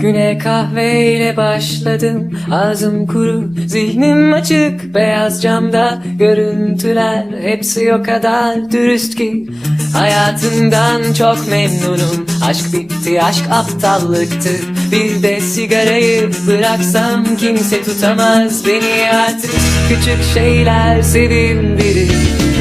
Güne kahveyle başladım. Ağzım kuru, zihnim açık. Beyaz camda görüntüler Hepsi o kadar dürüst ki. Hayatımdan çok memnunum. Aşk bitti, aşk aptallıktı. Bir de sigarayı bıraksam Kimse tutamaz beni artık. Küçük şeyler sevindirir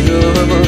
ruhumu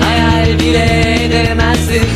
Hayal bile edemezdim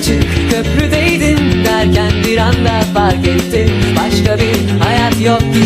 açık köprüdeydim derken bir anda fark ettim Başka bir hayat yok ki.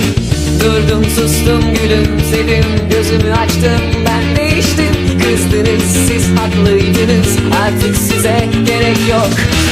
Durdum sustum gülümsedim gözümü açtım ben değiştim. Kızdınız siz haklıydınız artık size gerek yok.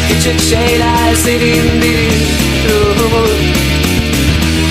Küçük şeyler sevindirir ruhumu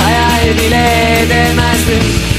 Hayal bile edemezdim